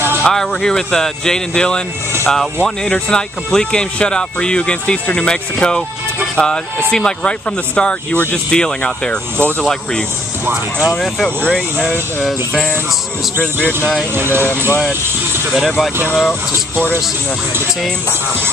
All right, we're here with uh, Jaden Dillon. Uh, one hitter tonight, complete game shutout for you against Eastern New Mexico. Uh, it seemed like right from the start you were just dealing out there. What was it like for you? Um, it felt great, you know, uh, the fans, the spirit of the beer tonight, and uh, I'm glad that everybody came out to support us and the, the team.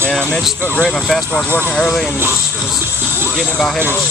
And um, it just felt great. My fastball was working early and just, just getting it by hitters.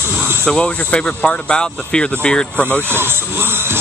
So, what was your favorite part about the Fear of the Beard promotion?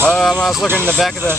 Um, I was looking in the back of the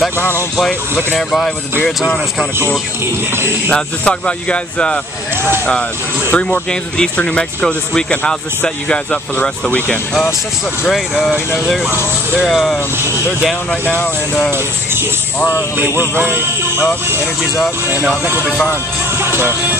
back behind home plate, looking at everybody with the beards on. It's kind of cool. Now, just talk about you guys. Uh, uh, three more games with Eastern New Mexico this weekend. How's this set you guys up for the rest of the weekend? Uh, sets up great. Uh, you know, they're they're um, they're down right now, and uh, our I mean we're very up, energy's up, and uh, I think we'll be fine. So,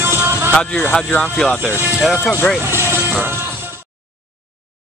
How'd your How'd your arm feel out there? Yeah, it felt great.